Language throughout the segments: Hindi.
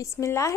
अस्सलाम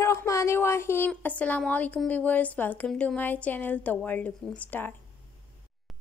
वालेकुम viewers welcome to my channel the world looking star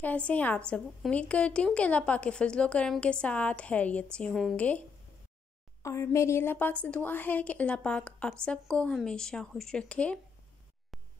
कैसे हैं आप सब? उम्मीद करती हूँ कि अल्लाह पाक के फजलो करम के साथ हैरियत से होंगे। और मेरी अल्लाह पाक से दुआ है कि अल्लाह पाक आप सबको हमेशा खुश रखे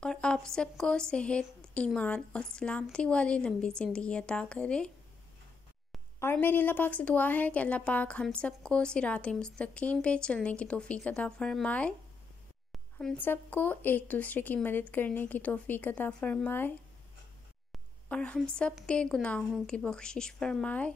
और आप सबको सेहत, ईमान और सलामती वाली लंबी ज़िंदगी अता करे। और मेरी अल्लाह पाक से दुआ है कि अल्लाह पाक हम सबको सिरात मुस्तकीम पे चलने की तोफ़ी अता फ़रमाए। हम सबको एक दूसरे की मदद करने की तोफ़ी अता फ़रमाए और हम सब के गुनाहों की बख्शिश फरमाए।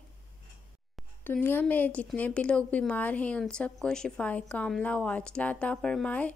दुनिया में जितने भी लोग बीमार हैं, उन सबको शिफाए कामला व आजला अता फ़रमाए।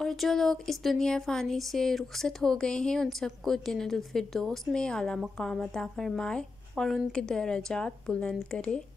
और जो लोग इस दुनिया फ़ानी से रुखसत हो गए हैं, उन सबको जन्नतफिरदौस में आला मकाम अता फ़रमाए और उनके दर्जात बुलंद करे।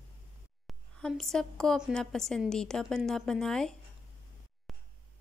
हम सबको अपना पसंदीदा बंदा बनाए।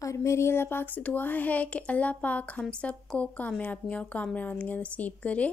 और मेरी अल्लाह पाक से दुआ है कि अल्लाह पाक हम सबको कामयाबियाँ और कामयाबियाँ नसीब करे।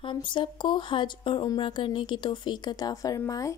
हम सबको हज और उम्र करने की तोफ़ी अता फ़रमाए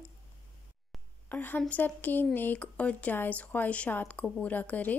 और हम सब की नेक और जायज़ ख्वाहिशात को पूरा करे।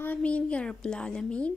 आमीन या रब्बुल आलमीन।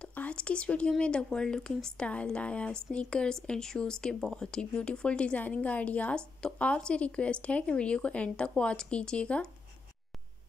तो आज की इस वीडियो में द वर्ल्ड लुकिंग स्टाइल लाया स्नीकर्स एंड शूज़ के बहुत ही ब्यूटीफुल डिज़ाइनिंग आइडियाज़ तो आपसे रिक्वेस्ट है कि वीडियो को एंड तक वॉच कीजिएगा।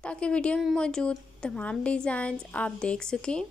ताकि वीडियो में मौजूद तमाम डिज़ाइंस आप देख सकें।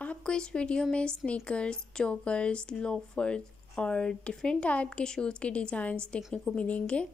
आपको इस वीडियो में स्नीकर्स जॉगर्स लोफर्स और डिफरेंट टाइप के शूज़ के डिज़ाइंस देखने को मिलेंगे,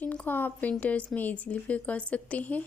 जिनको आप विंटर्स में इजीली फिर कर सकते हैं।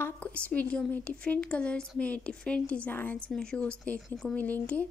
आपको इस वीडियो में डिफरेंट कलर्स में डिफरेंट डिज़ाइंस में शूज़ देखने को मिलेंगे।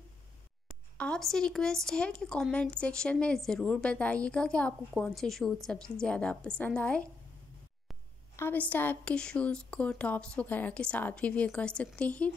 आपसे रिक्वेस्ट है कि कमेंट सेक्शन में ज़रूर बताइएगा कि आपको कौन से शूज़ सबसे ज़्यादा पसंद आए। आप इस टाइप के शूज़ को टॉप्स वगैरह के साथ भी वेयर कर सकते हैं।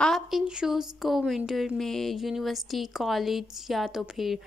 आप इन शूज़ को विंटर में यूनिवर्सिटी कॉलेज या तो फिर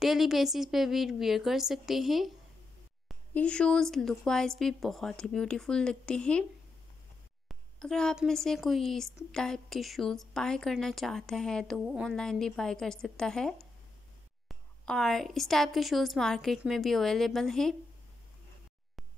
डेली बेसिस पे भी वेयर कर सकते हैं। ये शूज़ लुक वाइज भी बहुत ही ब्यूटीफुल लगते हैं। अगर आप में से कोई इस टाइप के शूज़ बाय करना चाहता है तो वो ऑनलाइन भी बाय कर सकता है। और इस टाइप के शूज़ मार्केट में भी अवेलेबल हैं।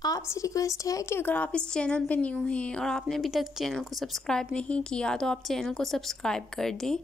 आपसे रिक्वेस्ट है कि अगर आप इस चैनल पे न्यू हैं और आपने अभी तक चैनल को सब्सक्राइब नहीं किया तो आप चैनल को सब्सक्राइब कर दें।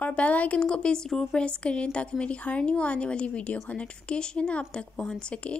और बेल आइकन को भी ज़रूर प्रेस करें ताकि मेरी हर न्यू आने वाली वीडियो का नोटिफिकेशन आप तक पहुँच सके।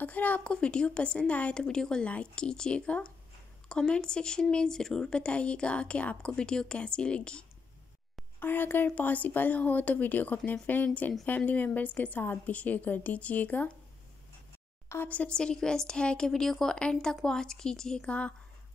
अगर आपको वीडियो पसंद आए तो वीडियो को लाइक कीजिएगा। कमेंट सेक्शन में ज़रूर बताइएगा कि आपको वीडियो कैसी लगी। और अगर पॉसिबल हो तो वीडियो को अपने फ्रेंड्स एंड फैमिली मेंबर्स के साथ भी शेयर कर दीजिएगा। आप सबसे रिक्वेस्ट है कि वीडियो को एंड तक वॉच कीजिएगा।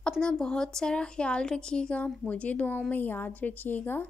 अपना बहुत सारा ख्याल रखिएगा, मुझे दुआओं में याद रखिएगा।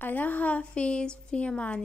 अल्लाह हाफिज़, फ़ी अमान